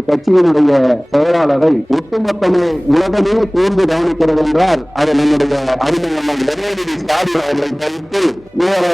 கட்சியினுடைய செயலாளரை ஒட்டுமொத்தமே உலகமே கூர்ந்து கவனிக்கிறது என்றால் அது நம்முடைய அருமையான உதயநிதி ஸ்டாலின் அவர்களை தவிர்த்து வேற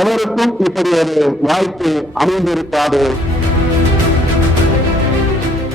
எவருக்கும் இப்படி ஒரு வாய்ப்பு அமைந்திருக்காது.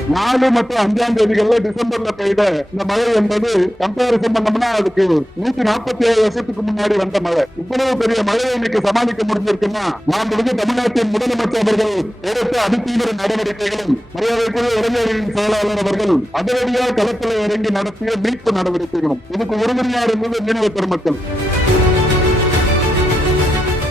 நாலு மற்றும் அஞ்சாம் தேதிகள்ல டிசம்பர்ல பெய்த இந்த மழை என்பது கம்பேரிசன் பண்ணோம்னா அதுக்கு நூத்தி நாற்பத்தி ஏழு வருஷத்துக்கு முன்னாடி வந்த மழை. இவ்வளவு பெரிய மழையை இன்னைக்கு சமாளிக்க முடிஞ்சிருக்குன்னா நாம் முடிஞ்ச தமிழ்நாட்டின் முதலமைச்சர் அவர்கள் எடுத்த அதிதீவிர நடவடிக்கைகளும் மரியாதைக்குரிய இளைஞர்களின் செயலாளர் அவர்கள் அதிரடியாக களத்தில் இறங்கி நடத்திய மீட்பு நடவடிக்கைகளும் இதுக்கு உறுதுணையாக இருந்தது மீனவ பெருமக்கள்.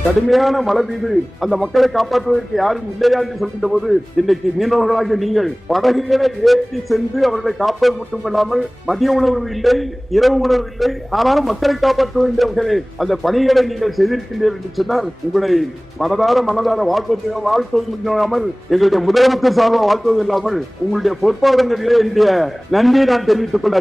கடுமையான மழை பெய்து அந்த மக்களை காப்பாற்றுவதற்கு யாரும் இல்லையா என்று சொல்கின்ற போது இன்னைக்கு மீனவர்களாகிய நீங்கள் படகுகளை ஏற்றி சென்று அவர்களை காப்பது மட்டுமல்லாமல் மதிய உணவு இல்லை இரவு உணவு இல்லை ஆனாலும் மக்களை காப்பாற்ற வேண்டியவர்களே அந்த பணிகளை நீங்கள் செய்திருக்கின்றீர்கள் என்று சொன்னால் உங்களை மனதார மனதார வாழ்த்து வாழ்த்துவது இல்லாமல் எங்களுடைய முதலமைச்சர் சார்பாக வாழ்த்துவது இல்லாமல் உங்களுடைய பொறுப்பாளர்களிலே என்னுடைய நன்றியை நான் தெரிவித்துக் கொள்ள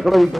கடவுள்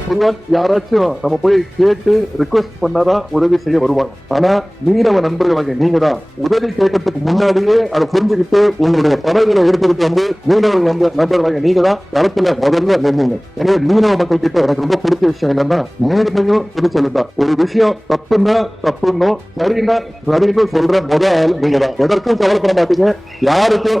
பொதுவா யாராச்சும் நம்ம போய் கேட்டு ரிக்வெஸ்ட் பண்ணாதான் உதவி செய்ய வருவாங்க. ஆனா மீனவ நண்பர்களாக நீங்க தான் உதவி கேட்கறதுக்கு முன்னாடியே அதை புரிஞ்சுக்கிட்டு உங்களுடைய படகுகளை எடுத்துக்கிட்டு வந்து மீனவர்கள் நண்பர் நண்பர்களாக நீங்க தான் களத்துல முதல்ல நின்னீங்க. எனவே மீனவ மக்கள் கிட்ட எனக்கு ரொம்ப பிடிச்ச விஷயம் என்னன்னா நேர்மையும் துணிச்சலும் தான். ஒரு விஷயம் தப்புன்னா தப்புன்னும் சரின்னா சரின்னு சொல்ற முதல் ஆள் நீங்க தான் எதற்கும் கவலைப்பட மாட்டீங்க யாருக்கும்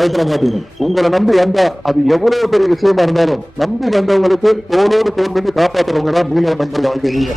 பயப்பட மாட்டீங்க. உங்களை நம்பி வந்தா அது எவ்வளவு பெரிய விஷயமா இருந்தாலும் நம்பி வந்தவங்களுக்கு தோளோடு தோல் காப்பாற்ற காப்பாற்றுறவங்க தான் மீனவ நண்பர்கள் ஆகிய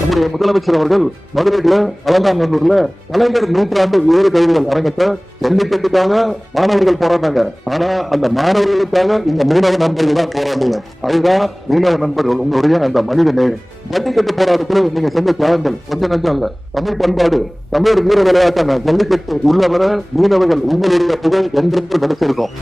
நம்முடைய முதலமைச்சர் அவர்கள் மதுரையில அலங்காநல்லூர்ல கலைஞர் நூற்றாண்டு வேறு கைவிடல் அரங்கத்தை ஜல்லிக்கட்டுக்காக மாணவர்கள் போராடினாங்க. ஆனா அந்த மாணவர்களுக்காக இந்த மீனவ நண்பர்கள் தான் போராடுங்க அதுதான் மீனவ நண்பர்கள் உங்களுடைய அந்த மனித நேயம். ஜல்லிக்கட்டு போராட்டத்துல நீங்க செஞ்ச தியாகங்கள் கொஞ்சம் நஞ்சம் இல்ல. தமிழ் பண்பாடு தமிழர் வீர விளையாட்டான ஜல்லிக்கட்டு உள்ளவர மீனவர்கள் உங்களுடைய புகழ் என்றென்று நினைச்சிருக்கோம்.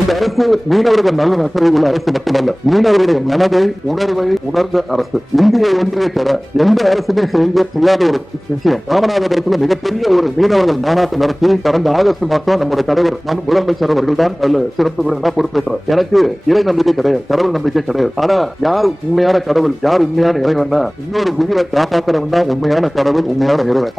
இந்த அரசு மீனவர்கள் நலன் அக்கறை உள்ள அரசு மட்டுமல்ல மீனவர்களுடைய மனதை உணர்வை உணர்ந்த அரசு. இந்திய ஒன்றிய பெற எந்த அரசுமே செய்ய செய்யாத ஒரு விஷயம். ராமநாதபுரத்துல மிகப்பெரிய ஒரு மீனவர்கள் மாநாட்டு நடத்தி கடந்த ஆகஸ்ட் மாசம் நம்முடைய தலைவர் முதலமைச்சர் அவர்கள் தான் அதுல சிறப்பு விருந்தா பொறுப்பேற்றார். எனக்கு இறை நம்பிக்கை கிடையாது கடவுள் நம்பிக்கை கிடையாது. ஆனா யார் உண்மையான கடவுள் யார் உண்மையான இறைவன்னா இன்னொரு உயிரை காப்பாற்றுறவன் தான் உண்மையான கடவுள் உண்மையான இறைவன்.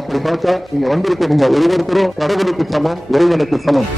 அப்படி பார்த்தா நீங்க வந்திருக்க நீங்க ஒவ்வொருத்தரும் கடவுளுக்கு சமம் இறைவனுக்கு சமம்.